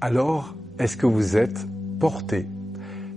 alors est-ce que vous êtes porté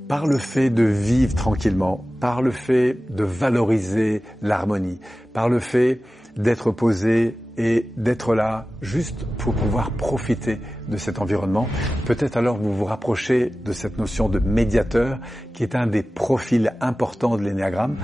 par le fait de vivre tranquillement, par le fait de valoriser l'harmonie, par le fait d'être posé et d'être là juste pour pouvoir profiter de cet environnement? Peut-être alors vous vous rapprochez de cette notion de médiateur qui est un des profils importants de l'énéagramme,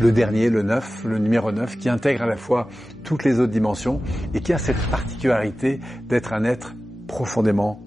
le dernier, le 9, le numéro 9, qui intègre à la fois toutes les autres dimensions et qui a cette particularité d'être un être profondément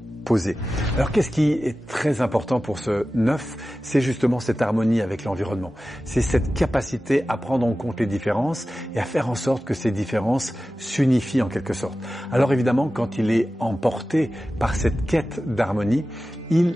alors qu'est-ce qui est très important pour ce neuf? C'est justement cette harmonie avec l'environnement. C'est cette capacité à prendre en compte les différences et à faire en sorte que ces différences s'unifient en quelque sorte. Alors évidemment, quand il est emporté par cette quête d'harmonie, il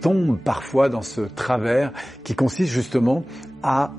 tombe parfois dans ce travers qui consiste justement à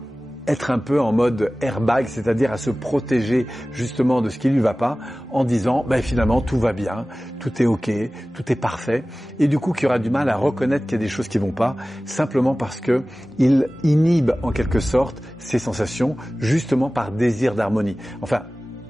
être un peu en mode airbag, c'est-à-dire à se protéger justement de ce qui lui va pas, en disant ben finalement tout va bien, tout est ok, tout est parfait, et du coup qui aura du mal à reconnaître qu'il y a des choses qui vont pas, simplement parce que il inhibe en quelque sorte ses sensations, justement par désir d'harmonie. Enfin,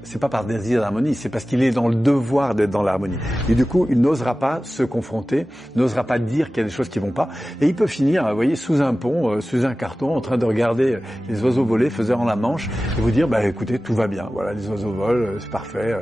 c'est pas par désir d'harmonie, c'est parce qu'il est dans le devoir d'être dans l'harmonie. Et du coup, il n'osera pas se confronter, n'osera pas dire qu'il y a des choses qui vont pas. Et il peut finir, vous voyez, sous un pont, euh, sous un carton, en train de regarder les oiseaux voler, faisant la manche, et vous dire, bah écoutez, tout va bien. Voilà, les oiseaux volent, euh, c'est parfait.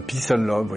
Peace and love.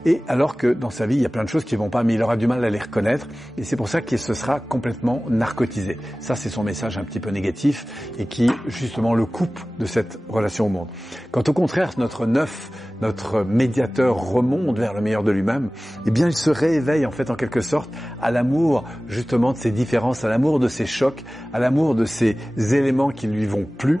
Et alors que dans sa vie, il y a plein de choses qui vont pas, mais il aura du mal à les reconnaître. Et c'est pour ça qu'il se sera complètement narcotisé. Ça, c'est son message un petit peu négatif et qui, justement, le coupe de cette relation au monde. Quand au contraire, notre neuf, notre médiateur remonte vers le meilleur de lui-même, eh bien, il se rééveille, en fait, en quelque sorte, à l'amour, justement, de ces différences, à l'amour de ces chocs, à l'amour de ces éléments qui lui vont plus.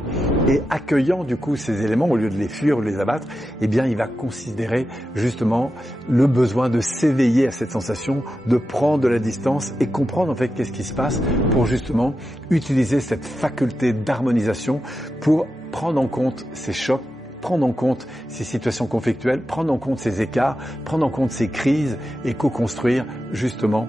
Et accueillant, du coup, ces éléments, au lieu de les fuir ou les abattre, eh bien, il va considérer justement le besoin de s'éveiller à cette sensation, de prendre de la distance et comprendre en fait qu'est-ce qui se passe pour justement utiliser cette faculté d'harmonisation pour prendre en compte ces chocs prendre en compte ces situations conflictuelles, prendre en compte ces écarts, prendre en compte ces crises et co-construire justement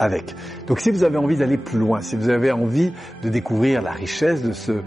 avec. Donc si vous avez envie d'aller plus loin, si vous avez envie de découvrir la richesse de ce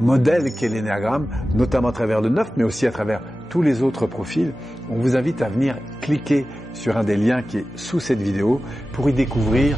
modèle qu'est l'énéagramme, notamment à travers le neuf, mais aussi à travers tous les autres profils, on vous invite à venir cliquer sur un des liens qui est sous cette vidéo pour y découvrir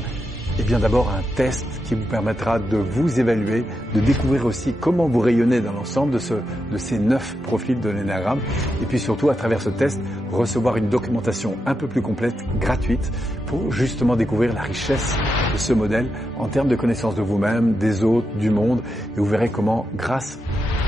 eh bien d'abord un test qui vous permettra de vous évaluer, de découvrir aussi comment vous rayonnez dans l'ensemble de, ce, de ces neuf profils de l'énagramme. Et puis surtout à travers ce test recevoir une documentation un peu plus complète, gratuite, pour justement découvrir la richesse de ce modèle en termes de connaissance de vous-même, des autres, du monde. Et vous verrez comment grâce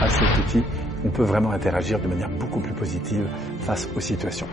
à cet outil on peut vraiment interagir de manière beaucoup plus positive face aux situations.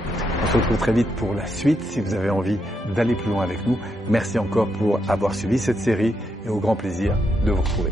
On se retrouve très vite pour la suite si vous avez envie d'aller plus loin avec nous. Merci encore pour avoir suivi cette série et au grand plaisir de vous retrouver.